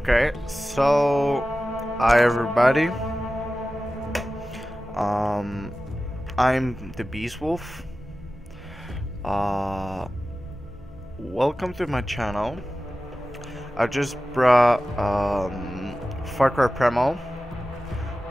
Okay, so hi everybody. Um, I'm the Beast Wolf. Uh, welcome to my channel. I just brought um, Far Cry Primal.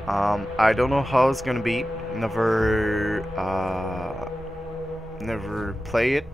Um, I don't know how it's gonna be. Never, uh, never play it.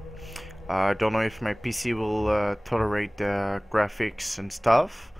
I uh, don't know if my PC will uh, tolerate the graphics and stuff.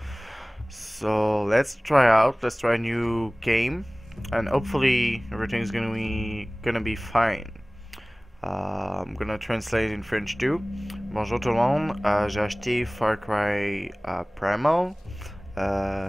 So let's try out. Let's try a new game, and hopefully everything's gonna be gonna be fine. Uh, I'm gonna translate in French too. Bonjour tout le monde. Euh, J'ai acheté Far Cry uh, Primal.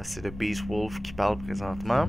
C'est le Beast Wolf qui parle présentement.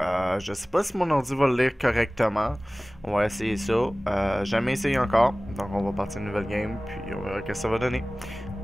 Euh, je sais pas si mon ordi va le lire correctement. On va essayer ça. Euh, jamais essayé encore. Donc on va partir une nouvelle game. Puis on verra ce que ça va donner.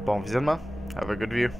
Bon visionnement. Have a good view.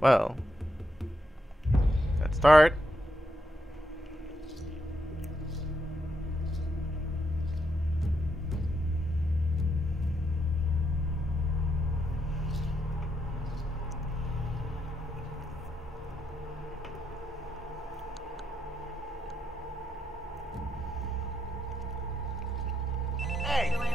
Well, let's start.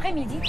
l'après-midi.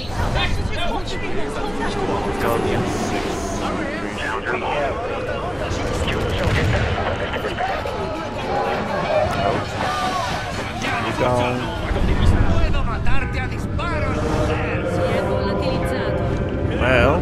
Well.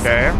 okay.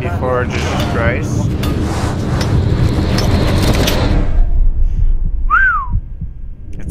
Before Jesus Christ.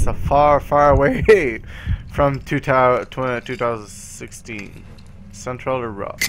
A far, far away from 2016. Central Europe.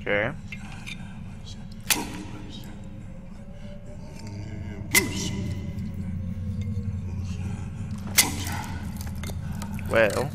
Okay. Well,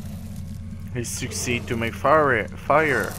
he succeed to make fire. Fire.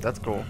That's cool.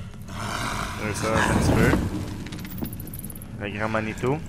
There's a transfer. La Grand Manitou.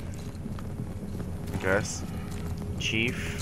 I guess. Chief.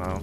Wow.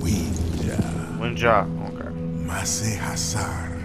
Wenja, Wenja. Okay. Mase Hasar,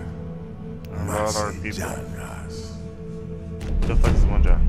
A lot of Mase. Janas, The fuck is Wenja?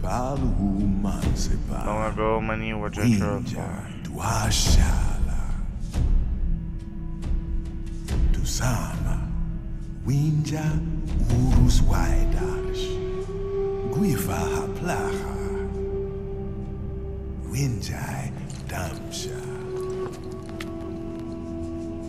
Palu Mansepa, Long ago, many were. Wenja, Dwashala, Tusama, Wenja, Urus Waidash, Guifa Haplaha, Winjai Damsha,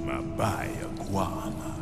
Mabaya Guama,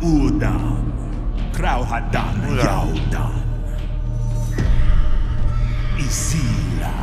Udam, Krauhadan. Yaudan, Isila,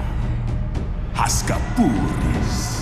Haskapuris,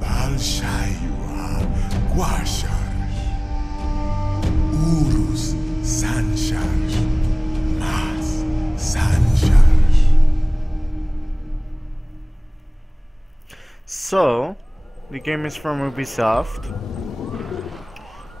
Balshaiwa, Urus, Mas. So, the game is from Ubisoft.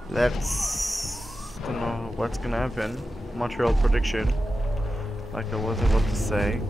Let's don't know what's gonna happen. Montreal prediction, like I was about to say.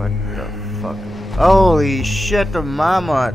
What the fuck? Holy shit, the mama!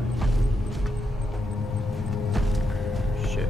Shit.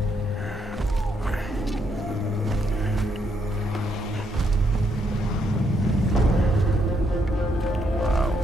Wow.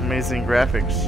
Amazing graphics.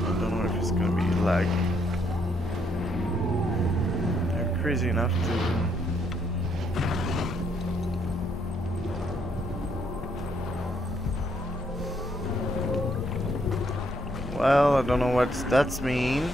I don't know if it's gonna be they're crazy enough to Well, I don't know what that's mean.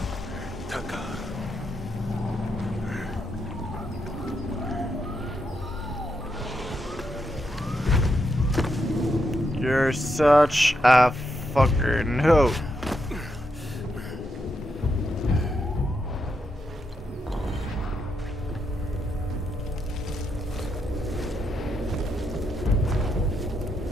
You're such a fucker. No.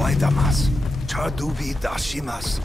Mama fuaidamas. Chadubi dashimas.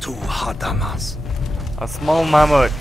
Tu hadamas. A small mammoth.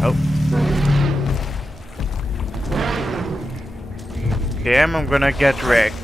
Oh. Damn, I'm gonna get wrecked.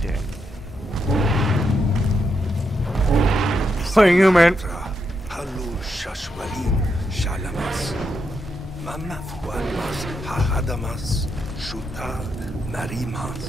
Damn. Playing human. Mama fuaidamas. Hahadamas. Shuta narimas.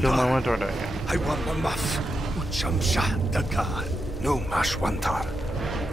Kill my mentor down here. I want the muff. Uchamsha dagar. No mashwantar.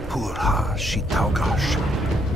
Purha shitaugash.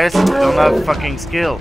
Guys, don't have fucking skill.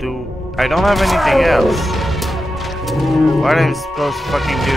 Do I don't have anything else? What am I supposed to fucking do?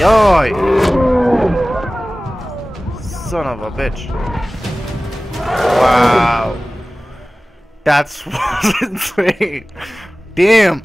Yoy! Son of a bitch. Wow. That's was insane. Damn.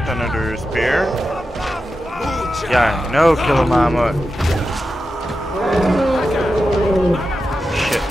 Get another spear? Yeah, no kill mama. Shit.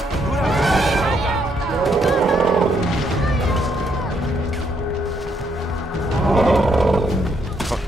Fuck.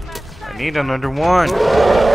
I need another one.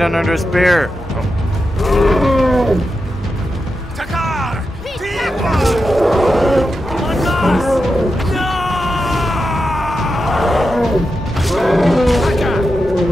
I need another spear. Oh. Takar.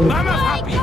Mama happy.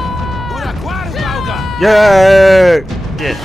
Uraguaru bauga. Yay! Shit.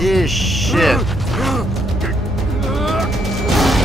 This shit.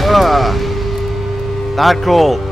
Ah. Not cool.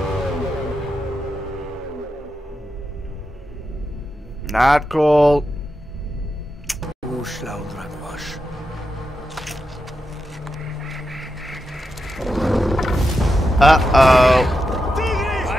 Uh oh.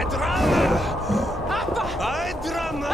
Drama. Vai drama.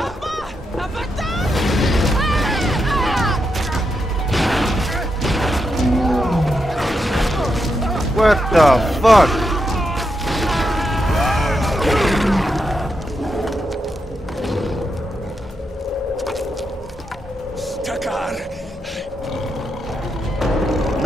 What the fuck?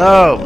No.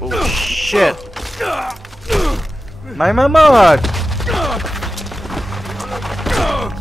Oh shit. My mamad.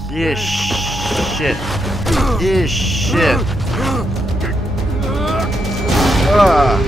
This shit. This shit. Ah.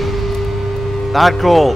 Not cool.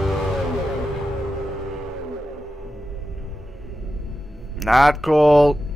Not cool.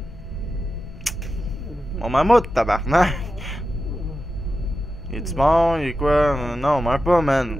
mammouth, tabarnak! Y'a du bon, y'a quoi? Non, meurs pas, man!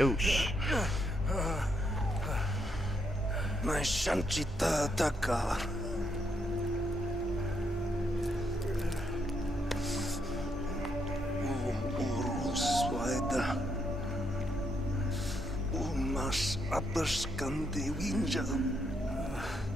Ouch! Mai O ta cara. Umas apascande vinjam.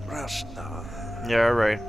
Rasta. Yeah, right.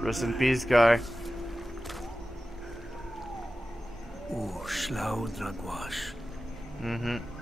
Rest in peace, guy. U Shlau Dragwash. Mm-hmm.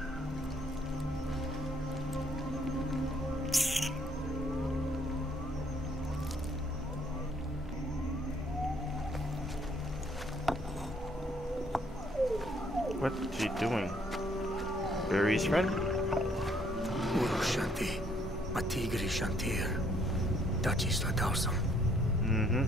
Friend? Uru Shanti. Matigri Shantir. Dachis Ladausam. Mm-hmm.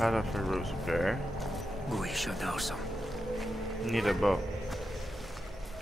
Out of a rose bear. Guisha. Need a bow.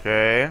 Okay.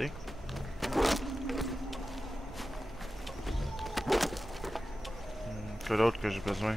N'a jamais d'assez. Hmm, Que d'autre que j'ai besoin?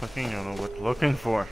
Fucking don't know what looking for.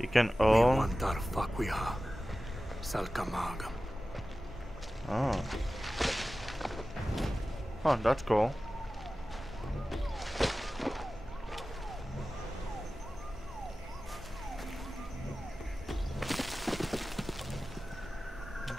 You can We all want our Fakwiha. Salkamagam. Oh. Oh, that's cool.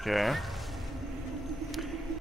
Okay.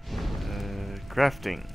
Uh, crafting.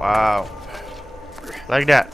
Wow. Like that.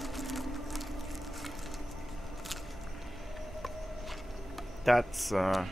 That's uh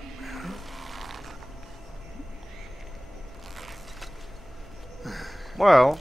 Well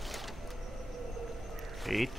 Eight.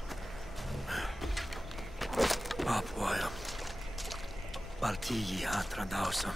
Apwaya. Baltigi Atra Dausam.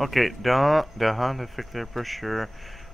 Okay, the the hand effective pressure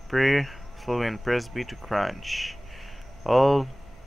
pre flow and press B to crunch. All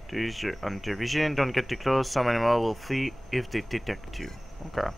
to use your on your vision, don't get too close, some animal will flee if they detect you. Okay.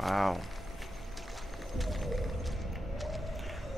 Wow.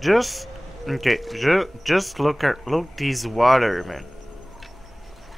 Just okay, ju just look at look these water, man.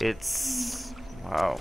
It's wow.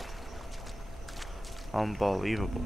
Unbelievable.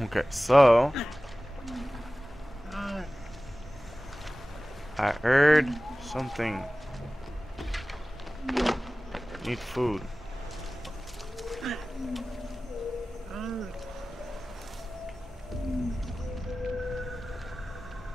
Okay, so I heard something. Need food.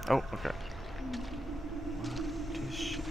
Oh, okay. What is shit?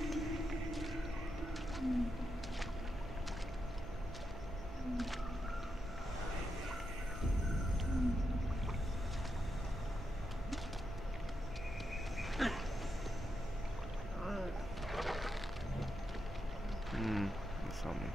Hmm, that's on me.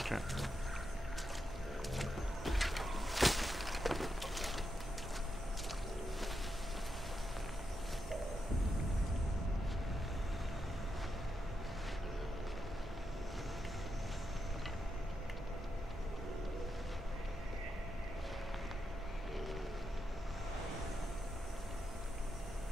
Okay.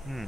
Hmm.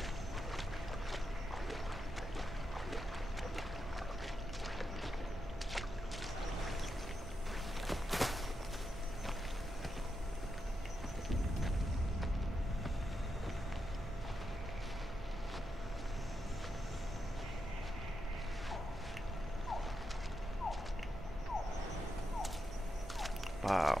Wow.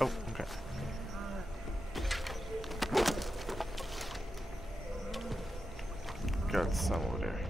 Oh, okay. Got some over there.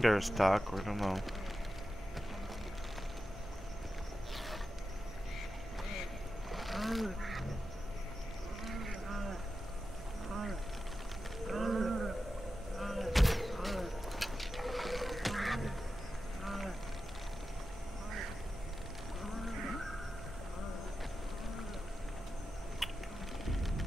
They're stuck, I don't know.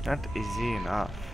Not easy enough.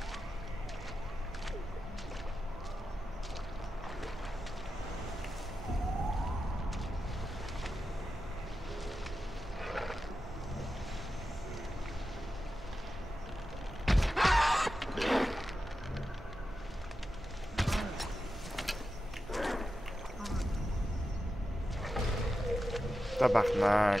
Tabarnak.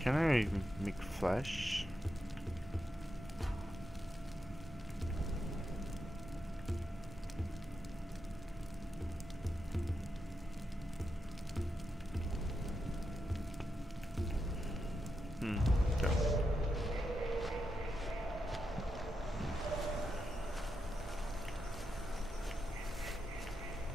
Can I make flash?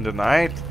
In the night?